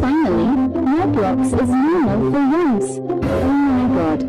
Finally, Roblox is normal for once. Oh my god,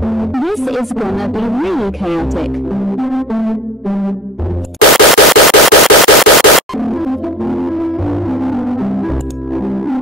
this is gonna be really chaotic.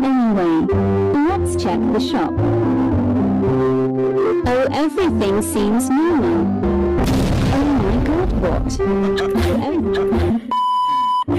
Anyway, let's check the shop. Oh, everything seems normal. Oh my god, what?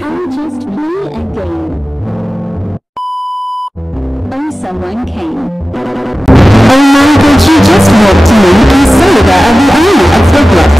I'll just play a game. Oh, someone came. Oh my god, you just walked in and of the owner of Roblox.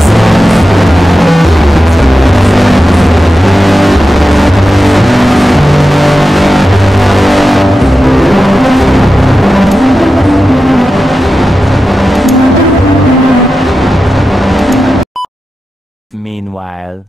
Meanwhile,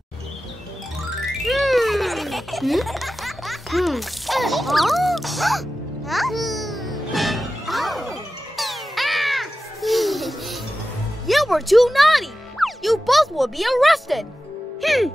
You were too naughty. You both will be arrested. Hmm.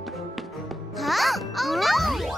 Huh? Oh no!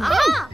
Ah.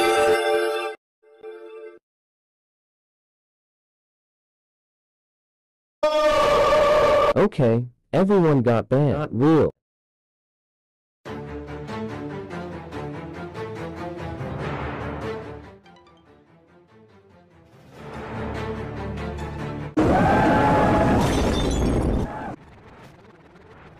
Okay, everyone got banned. Not real.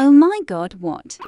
Oh my god, what?